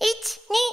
1、2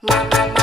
Música